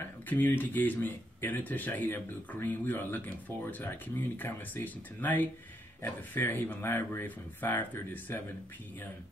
right, community engagement editor Shahid Abdul Karim. We are looking forward to our community conversation tonight at the Fair Haven Library from 5:30 to 7 p.m.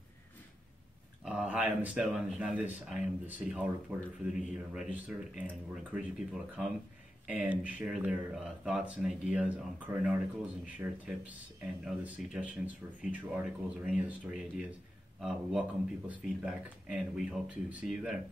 Uh, hi, I'm Esteban Hernandez. I am the City Hall reporter for the New Haven Register, and we're encouraging people to come and share their uh, thoughts and ideas on current articles and share tips and other suggestions for future articles or any other story ideas. Uh, we welcome people's feedback, and we hope to see you there.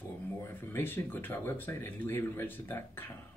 For more information, go to our website at newhavenregister.com.